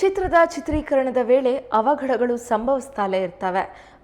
ಚಿತ್ರದ ಚಿತ್ರೀಕರಣದ ವೇಳೆ ಅವಘಡಗಳು ಸಂಭವಿಸ್ತಾಲೇ ಇರ್ತವೆ.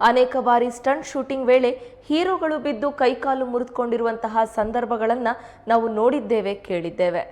ಅನೇಕ ಬಾರಿ ಸ್ಟಂಟ್ ಶೂಟಿಂಗ್ ವೇಳೆ ಹೀರೋಗಳು ಬಿದ್ದು ಕೈಕಾಲು ಮುರಿದುಕೊಂಡಿರುವಂತಹ ಸಂದರ್ಭಗಳನ್ನು ನಾವು ನೋಡಿದ್ದೇವೆ, ಕೇಳಿದ್ದೇವೆ.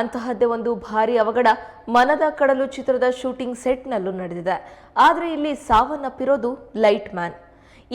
ಅಂತಹದ್ದೇ ಒಂದು ಭಾರಿ ಅವಘಡ ಮನದ ಕಡಲು ಚಿತ್ರದ ಶೂಟಿಂಗ್ ಸೆಟ್ನಲ್ಲೂ ನಡೆದಿದೆ. ಆದರೆ ಇಲ್ಲಿ ಸಾವನ್ನಪ್ಪಿರೋದು ಲೈಟ್ ಮ್ಯಾನ್.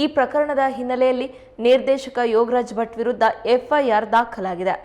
ಈ ಪ್ರಕರಣದ ಹಿನ್ನೆಲೆಯಲ್ಲಿ ನಿರ್ದೇಶಕ ಯೋಗರಾಜ್ ಭಟ್ ವಿರುದ್ಧ ಎಫ್ಐಆರ್ ದಾಖಲಾಗಿದೆ.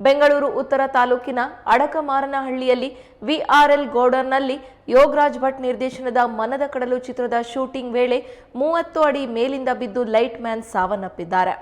ಬೆಂಗಳೂರು ಉತ್ತರ ತಾಲೂಕಿನ ಅಡಕಮಾರನಹಳ್ಳಿಯಲ್ಲಿ ವಿಆರ್ಎಲ್ ಗೋಡರ್ನಲ್ಲಿ ಯೋಗರಾಜ್ ಭಟ್ ನಿರ್ದೇಶನದ ಮನದ ಕಡಲು ಚಿತ್ರದ ಶೂಟಿಂಗ್ ವೇಳೆ ಮೂವತ್ತು ಅಡಿ ಮೇಲಿಂದ ಬಿದ್ದು ಲೈಟ್ ಮ್ಯಾನ್ ಸಾವನ್ನಪ್ಪಿದ್ದಾರೆ.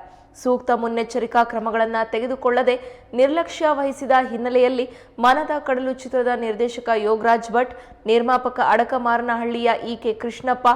ಸೂಕ್ತ ಮುನ್ನೆಚ್ಚರಿಕಾ ಕ್ರಮಗಳನ್ನು ತೆಗೆದುಕೊಳ್ಳದೆ ನಿರ್ಲಕ್ಷ್ಯ ವಹಿಸಿದ ಹಿನ್ನೆಲೆಯಲ್ಲಿ ಮನದ ಕಡಲು ಚಿತ್ರದ ನಿರ್ದೇಶಕ ಯೋಗರಾಜ್ ಭಟ್, ನಿರ್ಮಾಪಕ ಅಡಕಮಾರನಹಳ್ಳಿಯ E K Krishnappa,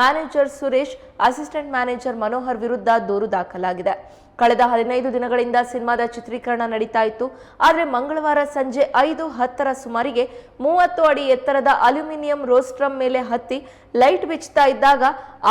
manager Suresh, assistant manager Manohar ವಿರುದ್ಧ ದೂರು ದಾಖಲಾಗಿದೆ. ಕಳೆದ ಹದಿನೈದು ದಿನಗಳಿಂದ ಸಿನಿಮಾದ ಚಿತ್ರೀಕರಣ ನಡೀತಾ ಇತ್ತು. ಆದರೆ ಮಂಗಳವಾರ ಸಂಜೆ ಐದು ಹತ್ತರ ಸುಮಾರಿಗೆ ಮೂವತ್ತು ಅಡಿ ಎತ್ತರದ ಅಲ್ಯೂಮಿನಿಯಂ ರೋಸ್ಟ್ರಮ್ ಮೇಲೆ ಹತ್ತಿ ಲೈಟ್ ಬಿಚ್ಚುತ್ತಾ ಇದ್ದಾಗ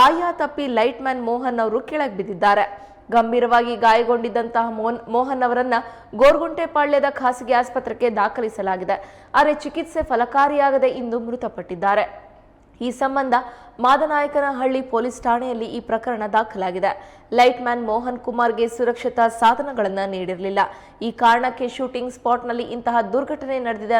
ಆಯಾ ತಪ್ಪಿ ಲೈಟ್ ಮ್ಯಾನ್ ಮೋಹನ್ ಅವರು ಕೆಳಗೆ ಬಿದ್ದಿದ್ದಾರೆ. ಗಂಭೀರವಾಗಿ ಗಾಯಗೊಂಡಿದ್ದಂತಹ ಮೋಹನ್ ಮೋಹನ್ ಅವರನ್ನ ಗೋರ್ಗುಂಟೆಪಾಳ್ಯದ ಖಾಸಗಿ ಆಸ್ಪತ್ರೆಗೆ ದಾಖಲಿಸಲಾಗಿದೆ. ಆದರೆ ಚಿಕಿತ್ಸೆ ಫಲಕಾರಿಯಾಗದೆ ಇಂದು ಮೃತಪಟ್ಟಿದ್ದಾರೆ. ಈ ಸಂಬಂಧ ಮಾದನಾಯಕನಹಳ್ಳಿ ಪೊಲೀಸ್ ಠಾಣೆಯಲ್ಲಿ ಈ ಪ್ರಕರಣ ದಾಖಲಾಗಿದೆ. ಲೈಟ್ ಮ್ಯಾನ್ ಮೋಹನ್ ಕುಮಾರ್ಗೆ ಸುರಕ್ಷತಾ ಸಾಧನಗಳನ್ನು ನೀಡಿರಲಿಲ್ಲ. ಈ ಕಾರಣಕ್ಕೆ ಶೂಟಿಂಗ್ ಸ್ಪಾಟ್ನಲ್ಲಿ ಇಂತಹ ದುರ್ಘಟನೆ ನಡೆದಿದೆ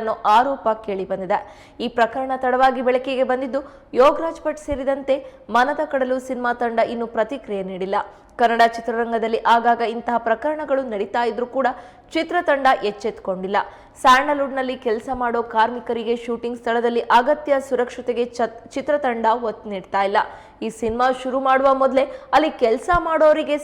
ಅನ್ನೋ ಆರೋಪ ಕೇಳಿಬಂದಿದೆ ಈ ಪ್ರಕರಣ ತಡವಾಗಿ ಬೆಳಕಿಗೆ ಬಂದಿದ್ದು ಯೋಗರಾಜ್ ಭಟ್ ಸೇರಿದಂತೆ ಮನದ ಕಡಲು ಸಿನಿಮಾ ತಂಡ ಇನ್ನೂ ಪ್ರತಿಕ್ರಿಯೆ ನೀಡಿಲ್ಲ. ಕನ್ನಡ ಚಿತ್ರರಂಗದಲ್ಲಿ ಆಗಾಗ ಇಂತಹ ಪ್ರಕರಣಗಳು ನಡೀತಾ ಇದ್ರೂ ಕೂಡ ಚಿತ್ರತಂಡ ಎಚ್ಚೆತ್ತುಕೊಂಡಿಲ್ಲ ಸ್ಯಾಂಡಲ್ವುಡ್ನಲ್ಲಿ ಕೆಲಸ ಮಾಡೋ ಕಾರ್ಮಿಕರಿಗೆ ಶೂಟಿಂಗ್ ಸ್ಥಳದಲ್ಲಿ ಅಗತ್ಯ ಸುರಕ್ಷತೆಗೆ ಚಿತ್ರತಂಡ ಚಿತ್ರತಂಡ ಒತ್ತು ನೀಡ್ತಾ ಇಲ್ಲ. ಈ ಸಿನಿಮಾ ಶುರು ಮಾಡುವ ಮೊದಲೇ ಅಲ್ಲಿ ಕೆಲಸ ಮಾಡೋರಿಗೆ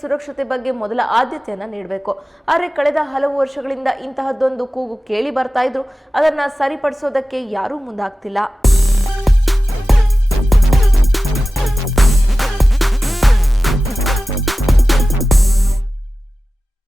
ಸುರಕ್ಷತೆ ಬಗ್ಗೆ ಮೊದಲ ಆದ್ಯತೆಯನ್ನ ನೀಡಬೇಕು. ಆದರೆ ಕಳೆದ ಹಲವು ವರ್ಷಗಳಿಂದ ಇಂತಹದ್ದೊಂದು ಕೂಗು ಕೇಳಿ ಬರ್ತಾ ಇದ್ರು. ಅದನ್ನ ಸರಿಪಡಿಸೋದಕ್ಕೆ ಯಾರೂ ಮುಂದಾಗ್ತಿಲ್ಲ.